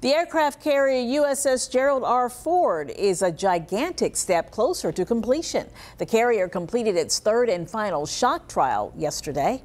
The aircraft carrier USS Gerald R. Ford is a gigantic step closer to completion. The carrier completed its third and final shock trial yesterday,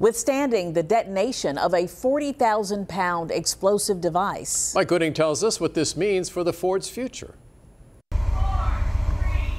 withstanding the detonation of a 40,000 pound explosive device. Mike Gooding tells us what this means for the Ford's future.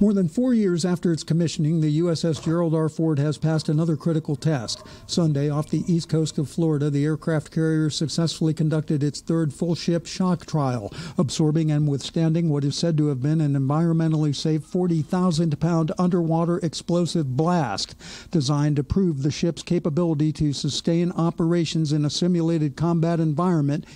More than four years after its commissioning, the USS Gerald R. Ford has passed another critical test. Sunday, off the east coast of Florida, the aircraft carrier successfully conducted its third full ship shock trial, absorbing and withstanding what is said to have been an environmentally safe 40,000 pound underwater explosive blast, designed to prove the ship's capability to sustain operations in a simulated combat environment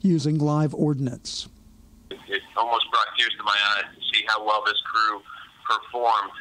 using live ordnance. It almost brought tears to my eyes to see how well this crew performed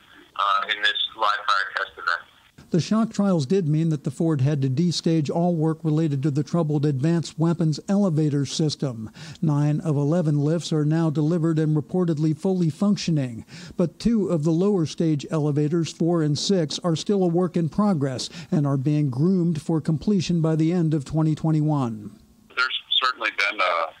uh, in this live fire test event. The shock trials did mean that the Ford had to destage all work related to the troubled Advanced Weapons Elevator System. Nine of 11 lifts are now delivered and reportedly fully functioning, but two of the lower stage elevators, four and six, are still a work in progress and are being groomed for completion by the end of 2021. There's certainly been a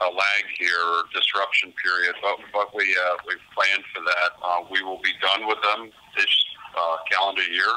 a lag here or disruption period, but, but we uh, we've planned for that. Uh, we will be done with them this uh, calendar year.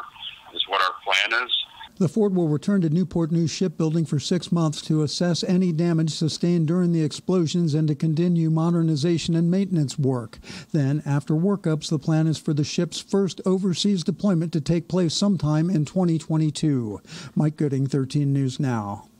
Is what our plan is. The Ford will return to Newport News Shipbuilding for six months to assess any damage sustained during the explosions and to continue modernization and maintenance work. Then, after workups, the plan is for the ship's first overseas deployment to take place sometime in 2022. Mike Gooding, 13 News Now.